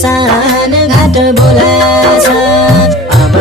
सान घाट बोला अब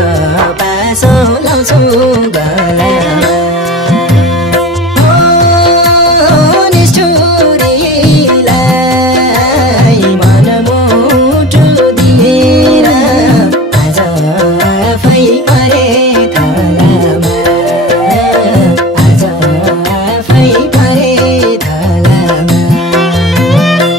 पासो लाउँछु।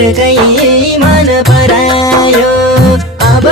अर्कै मन परायो। अब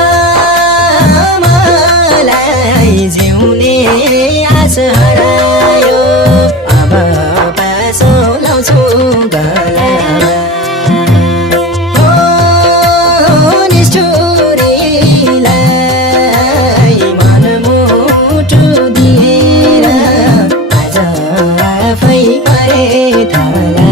मलाई जिउने आशा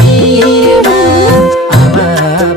पिरमा अब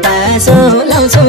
पासो लाउँछु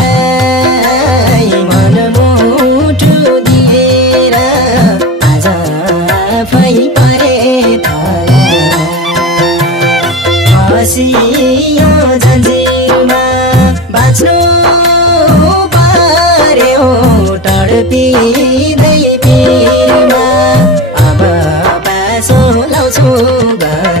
sundar